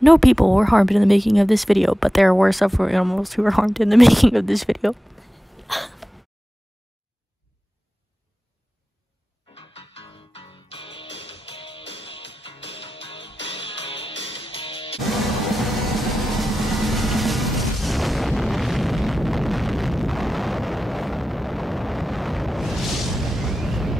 No people were harmed in the making of this video, but there were several animals who were harmed in the making of this video.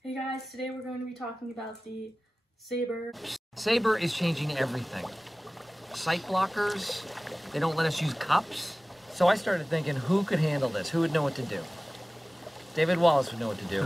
Hey guys, today we're going to be talking about the Sabre. Sabre is changing everything. Sight blockers, they don't let us use cups. So I started thinking, who could handle this? Who would know what to do? David Wallace would know what to do.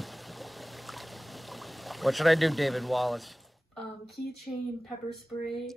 What should I do, David Wallace? Um, keychain pepper spray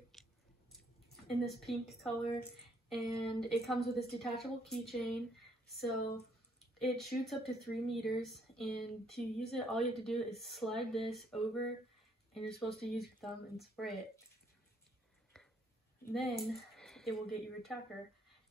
in this pink color and it comes with this detachable keychain so it shoots up to three meters and to use it all you have to do is slide this over and you're supposed to use your thumb and spray it. Then it will get your attacker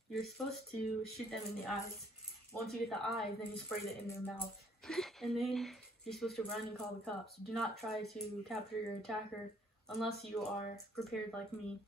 you're supposed to shoot them in the eyes. Once you get the eyes then you spray it in their mouth. And then you're supposed to run and call the cops. Do not try to capture your attacker unless you are prepared like me.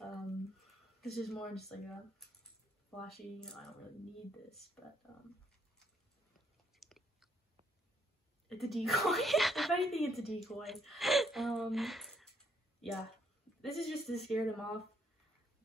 Um, this is more just like a flashy, you know, I don't really need this, but um, it's a decoy. if anything, it's a decoy. Um, yeah, this is just to scare them off,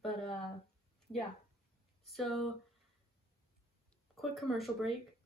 but uh, yeah. So, quick commercial break.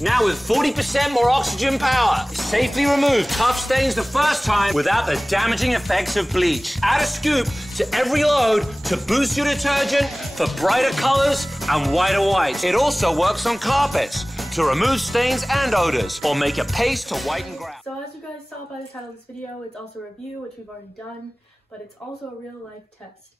Now with 40% more oxygen power. Safely remove tough stains the first time without the damaging effects of bleach. Add a scoop to every load to boost your detergent for brighter colors and whiter whites. It also works on carpets to remove stains and odors or make a paste to whiten ground. So as you guys saw by the title of this video, it's also a review, which we've already done, but it's also a real life test.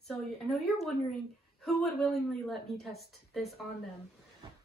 So I know you're wondering, who would willingly let me test this on them?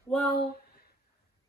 Well,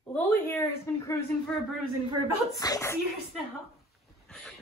Lola here has been cruising for a bruising for about six years now.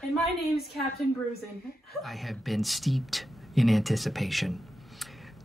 And my name's Captain Bruising. I have been steeped in anticipation.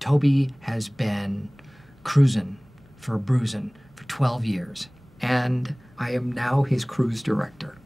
Toby has been cruising for bruising for 12 years, and I am now his cruise director.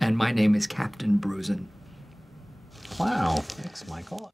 And my name is Captain Bruising. Wow. Thanks, Michael.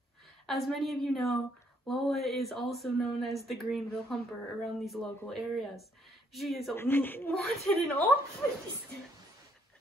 As many of you know, Lola is also known as the Greenville Humper around these local areas. She is wanted in all 50 states,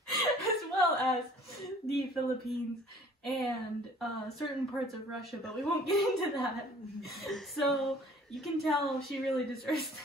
as well as the Philippines and uh, certain parts of Russia, but we won't get into that. So you can tell she really deserves this.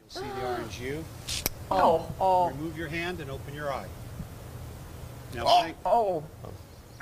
You'll see the orange U. Oh, oh, Remove your hand and open your eye. Now, oh, think- oh. oh.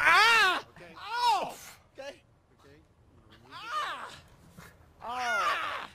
Ah! Okay. Oh! Okay. Okay. Remove Ah! Oh!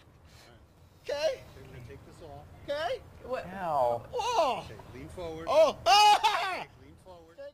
it. Okay, we're gonna take this off. Okay. What? Ow. Oh! Okay, lean forward. Oh! Ah! Okay, lean forward. Okay,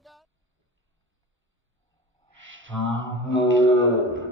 So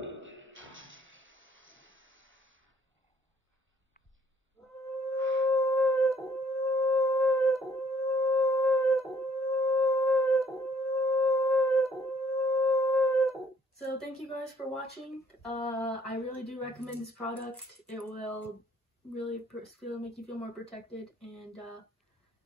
thank you guys for watching. Uh, I really do recommend this product. It will really feel make you feel more protected, and uh,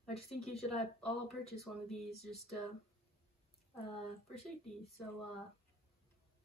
I just think you should all purchase one of these just uh, uh, for safety. So uh,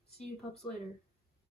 see you pups later.